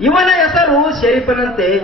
ಇವನ ಹೆಸರು ಶರೀಫನಂತೆ.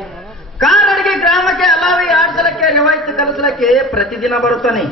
ಕಾರಡಿಗೆ ಗ್ರಾಮಕ್ಕೆ ಅಲಾವಿ ಆಡ್ಸಲಕ್ಕೆ ರಿವಾಯಿತು ಕಲಿಸಲಕ್ಕೆ ಪ್ರತಿದಿನ ಬರುತ್ತಾನೆ.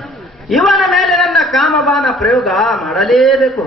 ಇವನ ಮೇಲೆ ನನ್ನ ಕಾಮಬಾನ ಪ್ರಯೋಗ ಮಾಡಲೇಬೇಕು.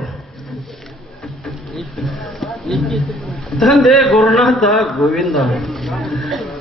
ತಂದೆ ಗುರುನಾಥ ಗೋವಿಂದ.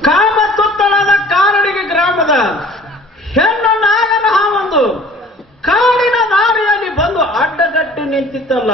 ಕಾಮ ತುತ್ತಳದ ಕಾರಡಿಗೆ ಗ್ರಾಮದ ಹೆಣ್ಣು ನಾಯನ ಒಂದು ಕಾಡಿನ ದಾರಿಯಲ್ಲಿ ಬಂದು ಅಡ್ಡಗಟ್ಟಿ ನಿಂತಿತ್ತಲ್ಲ.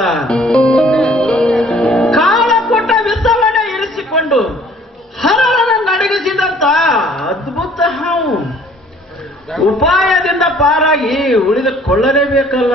ಉಪಾಯದಿಂದ ಪಾರಾಗಿ ಉಳಿದುಕೊಳ್ಳಲೇಬೇಕಲ್ಲ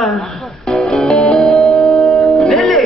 ಎಲ್ಲಿ?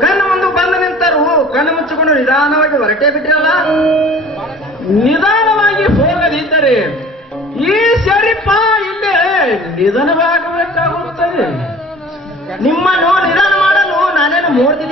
ಕಣ್ಣು ಮುಂದೆ ಬಂದು ನಿಂತರು ಕಣ್ಣು ಮುಚ್ಚಿಕೊಂಡು ನಿಧಾನವಾಗಿ ಹೊರಟೇ ಬಿಟ್ಟಿರಲ್ಲ? ನಿಧಾನವಾಗಿ ಹೋಗದಿದ್ದರೆ ಈ ಸರಿಪ ಇಲ್ಲೇ ನಿಧನವಾಗಬೇಕಾಗುತ್ತದೆ. ನಿಮ್ಮನ್ನು ನಿಧಾನ ಮಾಡಲು ನಾನೇನು ಮೂರ್ತಿ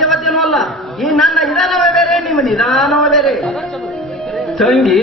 ಅಲ್ಲ. ಈ ನನ್ನ ನಿಧಾನವೇ ಬೇರೆ, ನಿಮ್ಮ ನಿಧಾನವೇ ಬೇರೆ. ತಂಗಿ,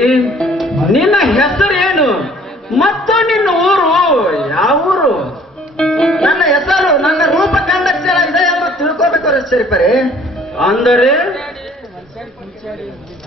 ನಿನ್ನ ಹೆಸರೇನು? ಮತ್ತು ನಿನ್ನ ಊರು, ಯಾವ ಊರು? ನನ್ನ ಹೆಸರು, ನನ್ನ ರೂಪ ಕಂಡಕ್ಷರ ಇದೆ ಎಂದು ತಿಳ್ಕೋಬೇಕು ಸರಿಪರಿ ಅಂದರೆ?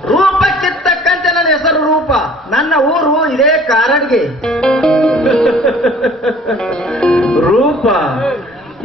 ರೂಪಕ್ಕಿರ್ತಕ್ಕಂತೆ ನನ್ನ ಹೆಸರು ರೂಪ. ನನ್ನ ಊರು ಇದೇ ಕಾರಣಗೆ. ರೂಪ.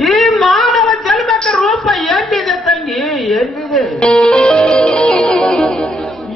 ಈ ಮಾನವ ಜನ್ಮಕ್ಕೆ ರೂಪ ಎಲ್ಲಿದೆ ತಂಗಿ? ಎಲ್ಲಿದೆ?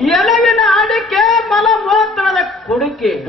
ಎಲವಿನ ಅಡಿಕೆ, ಮಲಮೂತ್ರದ ಕುಡಿಕೆ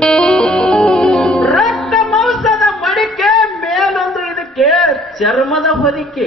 ಚರ್ಮದ ಹೊದಿಕೆ.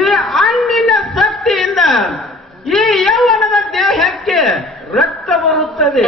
ಈ ಹಣ್ಣಿನ ಶಕ್ತಿಯಿಂದ ಈ ಯೌವನದ ದೇಹಕ್ಕೆ ರಕ್ತ ಬರುತ್ತದೆ.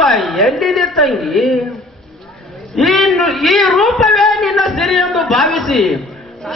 ರೂಪ ಎಲ್ಲಿದೆ ತಂಗಿ? ಈ ಈ ರೂಪವೇ ನಿನ್ನ ಸಿರಿ ಎಂದು ಭಾವಿಸಿ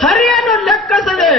ಹರಿಯನ್ನು ಲೆಕ್ಕಿಸದೆ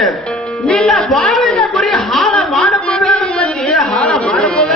ನಿನ್ನ ಬಾವಿನ ಗುರಿ ಹಾಳ ಮಾಡಬಹುದೇ ಹಾಳ ಮಾಡಬಹುದ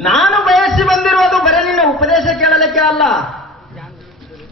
ನಾನು ಬಯಸಿ ಬಂದಿರುವುದು ಬರೀ ನಿನ್ನ ಉಪದೇಶ ಕೇಳಲಿಕ್ಕೆ ಅಲ್ಲ.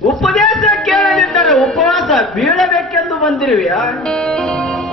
ಉಪದೇಶ ಕೇಳಲಿದ್ದರೆ ಉಪವಾಸ ಬೀಳಬೇಕೆಂದು ಬಂದಿರುವೆಯ?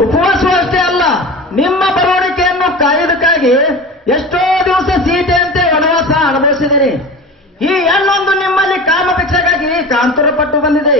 ಉಪವಾಸವಷ್ಟೇ ಅಲ್ಲ, ನಿಮ್ಮ ಬರವಣಿಗೆಯನ್ನು ಕಾಯುವುದಕ್ಕಾಗಿ ಎಷ್ಟೋ ದಿವಸ ಸೀತೆಯಂತೆ ವನವಾಸ ಅನುಭವಿಸಿದರೆ. ಈ ಹೆಣ್ಣೊಂದು ನಿಮ್ಮಲ್ಲಿ ಕಾಮಭಿಕ್ಷೆಗಾಗಿ ಕಾಂತುರಪಟ್ಟು ಬಂದಿದೆ.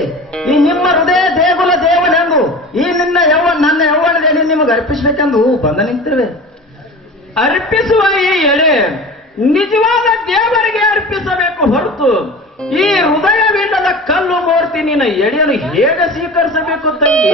ಈ ನಿಮ್ಮ ಹೃದಯ ದೇಗುಲ ದೇವನೆಂದು ಈ ನಿನ್ನ ಯೌವ ನನ್ನ ಯೌವನದಲ್ಲಿ ನಿಮಗೆ ಅರ್ಪಿಸಬೇಕೆಂದು ಬಂದ ನಿಂತಿರುವೆ ಅರ್ಪಿಸುವ ಈ ಎಳೆ ನಿಜವಾದ ದೇವರಿಗೆ ಅರ್ಪಿಸಬೇಕು ಹೊರತು ಈ ಹೃದಯವಿಲ್ಲದ ಕಲ್ಲು ಮೂರ್ತಿ ನಿನ್ನ ಎಳೆಯನ್ನು ಹೇಗೆ ಸ್ವೀಕರಿಸಬೇಕು ತಂಗಿ?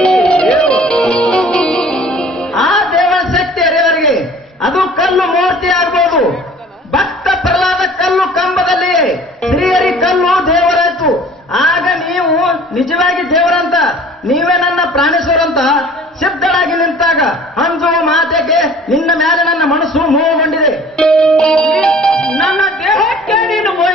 ಆ ದೇವರ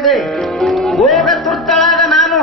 ದೀಪವಾಗಿದೆ ಭೋಗ ತುರ್ತಳಾದ ನಾನು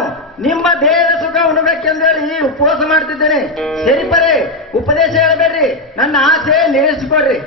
ನಿಮ್ಮ ದೇಹದ ಸುಖ ಉಣಬೇಕೆಂದೇಳಿ ಈ ಉಪವಾಸ ಮಾಡ್ತಿದ್ದೇನೆ. ಸರಿಪರೆ ಉಪದೇಶ ಹೇಳಬೇಡ್ರಿ. ನನ್ನ ಆಸೆ ನಿಲ್ಲಿಸಿಕೊಡ್ರಿ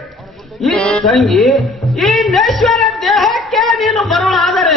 ಈ ತಂಗಿ. ಈ ನೇಶ್ವರ ದೇಹಕ್ಕೆ ನೀನು ಮರುಳಾದರೆ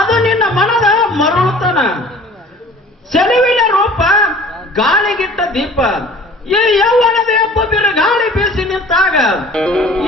ಅದು ನಿನ್ನ ಮನದ ಮರುಳುತನ. ಚೆಲುವಿನ ರೂಪ ಗಾಳಿಗಿಟ್ಟ ದೀಪ. ಈ ಯೌವನದ ಗಾಳಿ ಬೀಸಿ ನಿಂತಾಗ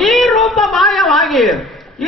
ಈ ರೂಪ ಮಾಯವಾಗಿ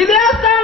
ಇದೇ ಸ್ಥಾನದಲ್ಲಿ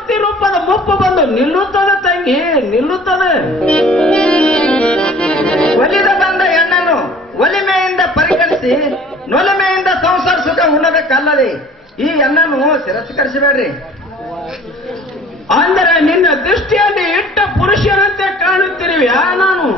ಮೂರ್ತಿ ರೂಪದ ಮುಪ್ಪು ಬಂದು ನಿಲ್ಲುತ್ತದೆ ತಂಗಿ, ನಿಲ್ಲುತ್ತದೆ. ಒಲಿದ ಬಂದ ಹೆಣ್ಣನ್ನು ಒಲಿಮೆಯಿಂದ ಪರಿಗಣಿಸಿ, ನೊಲಿಮೆಯಿಂದ ಸಂಸಾರ ಸುಖ ಉಣ್ಣಬೇಕಲ್ಲದೆ ಈ ಹೆಣ್ಣನ್ನು ತಿರಸ್ಕರಿಸಬೇಡ್ರಿ. ಅಂದರೆ ನಿನ್ನ ದೃಷ್ಟಿಯಲ್ಲಿ ಇಟ್ಟ ಪುರುಷರಂತೆ ಕಾಣುತ್ತಿರುವ್ಯಾ ನಾನು.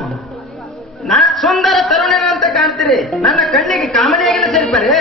ನಾ ಸುಂದರ ತರುಣನಂತೆ ಕಾಣ್ತೀರಿ. ನನ್ನ ಕಣ್ಣಿಗೆ ಕಾಮನಿಯಾಗಿಲ್ಲ ಸರಿಪರೆ.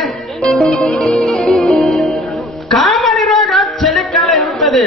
ಇರುತ್ತದೆ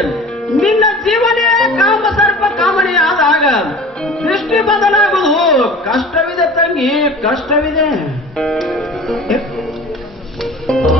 ನಿನ್ನ ಜೀವನೇ ಕಾಮ ಸರ್ಪ ಕಾಮಣಿ ಆದಾಗ ದೃಷ್ಟಿ ಬದಲಾಗುವುದು. ಕಷ್ಟವಿದೆ ತಂಗಿ ಕಷ್ಟವಿದೆ.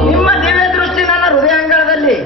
ನಿಮ್ಮ ದಿವ್ಯ ದೃಷ್ಟಿ ನನ್ನ ಹೃದಯಾಂಗಳದಲ್ಲಿ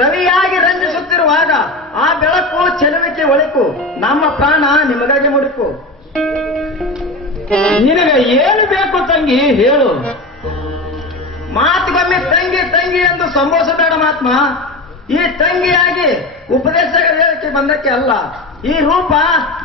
ರವಿಯಾಗಿ ರಂಜಿಸುತ್ತಿರುವಾಗ ಆ ಬೆಳಕು ಚೆಲುವಿಕೆ ಒಳಕು ನಮ್ಮ ಪ್ರಾಣ ನಿಮಗಾಗಿ ಮುಡುಕು ನಿನಗೆ ಏನು ಬೇಕು ತಂಗಿ ಹೇಳು. ಮಾತುಗೊಮ್ಮೆ ತಂಗಿ ತಂಗಿ ಎಂದು ಸಂಬೋಧಿಸಬೇಡ ಮಾತ್ಮ ಈ ತಂಗಿಯಾಗಿ ಉಪದೇಶ ಹೇಳಕ್ಕೆ ಬಂದಕ್ಕೆ ಅಲ್ಲ. ಈ ರೂಪ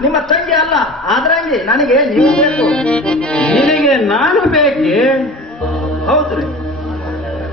ನಿಮ್ಮ ತಂಗಿ ಅಲ್ಲ. ಆದ್ರಂಗಿ ನನಗೆ ನೀವು ಬೇಕು. ನಿನಗೆ ನಾನು ಬೇಕೆ? ಹೌದ್ರಿ.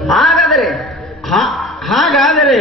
ಹಾಗಾದ್ರೆ? ಹಾ- ಹಾಗಾದರೆ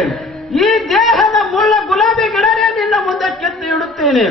ಈ ದೇಹದ ಮುಳ್ಳ ಗುಲಾಬಿ ಗಿಡನೇ ನಿನ್ನ ಮುಂದೆ ಕೆತ್ತಿ ಇಡುತ್ತೇನೆ.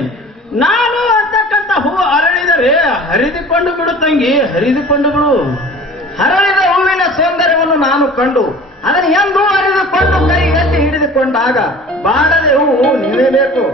ನಾನು ಅಂತಕ್ಕಂಥ ಹೂ ಅರಳಿದರೆ ಹರಿದುಕೊಂಡು ಬಿಡು ತಂಗಿ ಹರಿದುಕೊಂಡು ಬಿಡು. ಹರಳಿದ ಹೂವಿನ ಸೌಂದರ್ಯವನ್ನು ನಾನು ಕಂಡು, ಅದನ್ನು ಎಂದು ಅರಿದುಕೊಂಡು ಕೈ ಎತ್ತಿ ಹಿಡಿದುಕೊಂಡಾಗ ಬಾಡದೆ ಹೂವು ನೀವೇ ಬೇಕು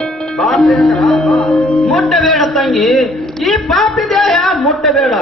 ಮುಟ್ಟಬೇಡ ತಂಗಿ, ಈ ಪಾಪಿ ದೇಹ ಮುಟ್ಟಬೇಡ.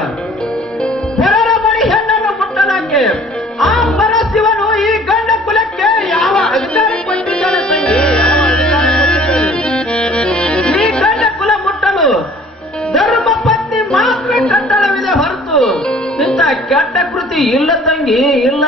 ಕೃತಿ ಇಲ್ಲ ತಂಗಿ, ಇಲ್ಲ.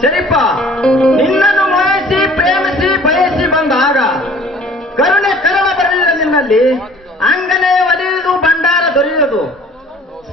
ಸರಿಪ? ನಿನ್ನನ್ನು ಮೋಹಿಸಿ ಪ್ರೇಮಿಸಿ, ಬಯಸಿ ಬಂದಾಗ ಕರುಣೆ ಕರಣ ಬರಲಿಲ್ಲ ನಿನ್ನಲ್ಲಿ. ಅಂಗನೆ ಒಲಿಯುವುದು, ಭಂಡಾರ ದೊರೆಯುವುದು.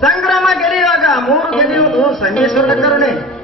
ಸಂಗ್ರಾಮ ಗೆಳೆಯುವಾಗ ಮೂರು ಗೆಳೆಯುವುದು ಸಂಗೀಶ್ವರದ ಕರುಣೆ.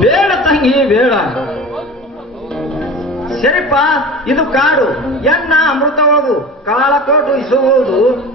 ಬೇಡ ತಂಗಿ, ಬೇಡ. ಸರಿಪ? ಇದು ಕಾಡು. ಎನ್ನ ಅಮೃತ ಹೋಗು ಕಾಳಕೋಟು ಇಸುವುದು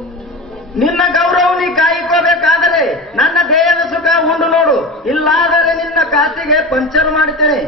ನಿನ್ನ ಗೌರವ ನೀ ಕಾಯ್ಕೋಬೇಕಾದರೆ ನನ್ನ ದೇಹದ ಸುಖ ಉಂಡು ನೋಡು. ಇಲ್ಲಾದರೆ ನಿನ್ನ ಕಾಸಿಗೆ ಪಂಚರ್ ಮಾಡುತ್ತೇನೆ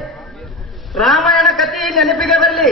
ರಾಮಾಯಣ ಕಥೆ ನೆನಪಿಗೆ ಬರಲಿ.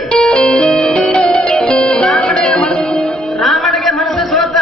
ರಾಮನಿಗೆ ಮನಸ್ಸು ಸೋತ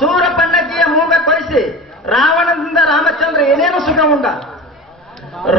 ಸೂರ ಪಣ್ಣಕ್ಕಿಯ ಮೂಗ ಕೊರಿಸಿ ರಾವಣದಿಂದ ರಾಮಚಂದ್ರ ಏನೇನು ಸುಖ ಉಂಡ?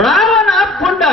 ರಾವಣ ಪುಂಡ,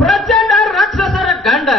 ಪ್ರಚಂಡ ರಾಕ್ಷಸರ ಗಂಡ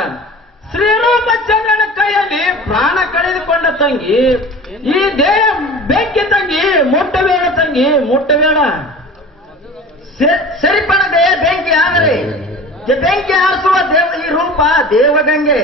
ಶ್ರೀರಾಮಚಂದ್ರನ ಕೈಯಲ್ಲಿ ಪ್ರಾಣ ಕಳೆದುಕೊಂಡ ತಂಗಿ ಈ ದೇಹ ಬೆಂಕಿ ತಂಗಿ ಮುಟ್ಟಬೇಡ ತಂಗಿ ಮುಟ್ಟಬೇಡ ಬೇಡ ಸರಿಪಡದೆ ಬೆಂಕಿ ಆದರೆ ಬೆಂಕಿ ಹಾರಿಸುವ ದೇವ, ಈ ರೂಪ ದೇವಗಂಗೆ.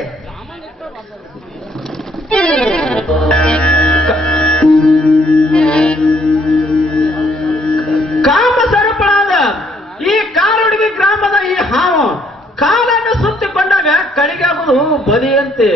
ಕಾಮ ಸರಪಳಾದ ಈ ಕಾರುಡಿಗೆ ಗ್ರಾಮದ ಈ ಹಾವು, ಕಾಲನ್ನು ಸುತ್ತಿಕೊಂಡಾಗ ಕಡಿಗಾಗುವುದು ಬದಿಯಂತೆ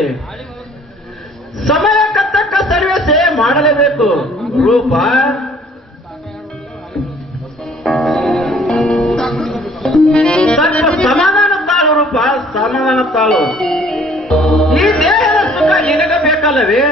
ಸಮಯಕ್ಕೆ ತಕ್ಕ ಸರ್ವಿಸ್ ಮಾಡಲೇಬೇಕು. ರೂಪ. ಸಮಾಧಾನ ತಾಳು, ರೂಪ. ಸಮಾಧಾನ ತಾಳು. ಈ ದೇಹದ ಸುಖ ನಿನಗ ಬೇಕಲ್ಲವೇ?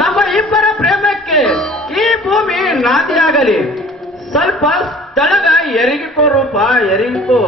ನಮ್ಮ ಇಬ್ಬರ ಪ್ರೇಮಕ್ಕೆ ಈ ಭೂಮಿ ನಾದಿಯಾಗಲಿ. ಸ್ವಲ್ಪ ತಳಗ ಎರಿಗಿಕೋ, ರೂಪ. ಎರಿಗಿಕೋ.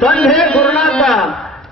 ತಂದೆ ಗುರುನಾಥ,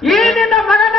ಈ ನಿನ್ನ ಮಗನ